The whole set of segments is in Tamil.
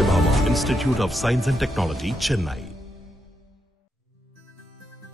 Sathyabama institute of science and technology Chennai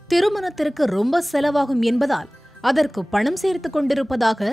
திருமணத்திற்கு ரொம்ப செலவாகும் என்பதால் அதற்கு பணம் சேர்த்துக் கொண்டிருப்பதாக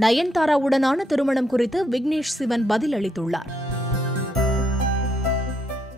நயன்தாராவுடனான திருமணம் குறித்து விக்னேஷ் சிவன் பதில் அளித்துள்ளார்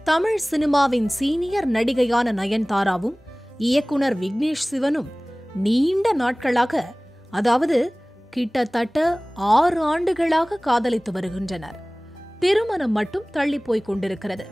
தமிழ் சினிமாவின் சீனியர் நடிகையான நயன்தாராவும் இயக்குனர் விக்னேஷ் சிவனும் நீண்ட நாட்களாக அதாவது கிட்டத்தட்ட ஆறு ஆண்டுகளாக காதலித்து வருகின்றனர். திருமணம் மட்டும் தள்ளி போய்க் கொண்டிருக்கிறது.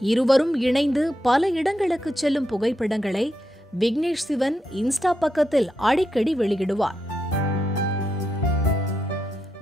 இருவரும் இணைந்து பல இடங்களுக்கு செல்லும் புகைப்படங்களை விக்னேஷ் சிவன் இன்ஸ்டா பக்கத்தில் அடிக்கடி வெளியிடுவார்.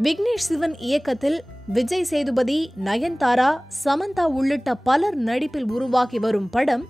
விக்னேஷ் சிவன் இயக்கத்தில் விஜய் சேதுபதி நயன்தாரா சமந்தா உள்ளிட்ட பலர் நடிப்பில் உருவாகி வரும் படம்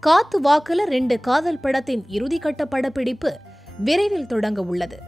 காத்து வாக்குல ரெண்டு காதல் படத்தின் இறுதிக்கட்ட படப்பிடிப்பு விரைவில் தொடங்க உள்ளது.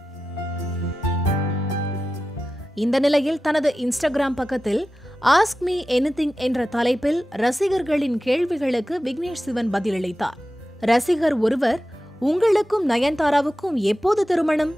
இந்த நிலையில் தனது இன்ஸ்டாகிராம் பக்கத்தில் ஆஸ்க் மீ எனிதிங் என்ற தலைப்பில் ரசிகர்களின் கேள்விகளுக்கு விக்னேஷ் சிவன் பதிலளித்தார். ரசிகர் ஒருவர் உங்களுக்கும் நயன்தாராவுக்கும் எப்போது திருமணம்?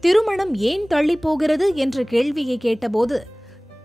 திருமணம் ஏன் தள்ளி போகிறது? என்ற கேள்வியை கேட்டபோது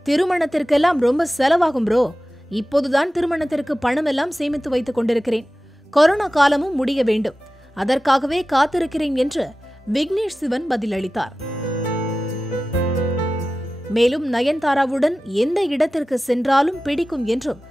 திருமணத்திற்கெல்லாம் ரொம்ப செலவாகும் ப்ரோ இப்போதுதான் திருமணத்திற்கு பணம் எல்லாம் சேமித்து வைத்துக் கொண்டிருக்கிறேன். கொரோனா காலமும் முடிய வேண்டும். அதற்காகவே காத்திருக்கிறேன் என்று விக்னேஷ் சிவன் பதிலளித்தார். மேலும் நயன்தாராவுடன் எந்த இடத்திற்கு சென்றாலும் பிடிக்கும் என்றும்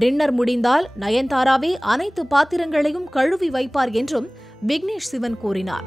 டின்னர் முடிந்தால் நயன்தாராவே அனைத்து பாத்திரங்களையும் கழுவி வைப்பார் என்றும் விக்னேஷ் சிவன் கூறினார்.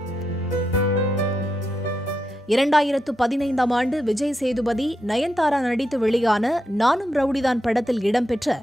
இரண்டாயிரத்து பதினைந்தாம் ஆண்டு விஜய் சேதுபதி நயன்தாரா நடித்து வெளியான நானும் ரவுடிதான் படத்தில் இடம்பெற்ற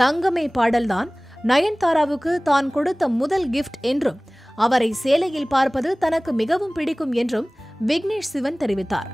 தங்கமே பாடல்தான் நயன்தாராவுக்கு தான் கொடுத்த முதல் கிஃப்ட் என்றும் அவரை சேலையில் பார்ப்பது தனக்கு மிகவும் பிடிக்கும் என்றும் விக்னேஷ் சிவன் தெரிவித்தார்.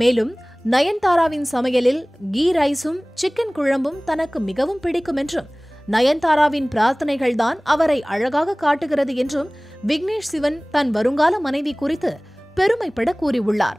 மேலும் நயன்தாராவின் சமையலில் கீ ரைஸும் சிக்கன் குழம்பும் தனக்கு மிகவும் பிடிக்கும் என்றும் நயன்தாராவின் பிரார்த்தனைகள்தான் அவரை அழகாக காட்டுகிறது என்றும் விக்னேஷ் சிவன் தன் வருங்கால மனைவி குறித்து பெருமைப்பட கூறியுள்ளார்.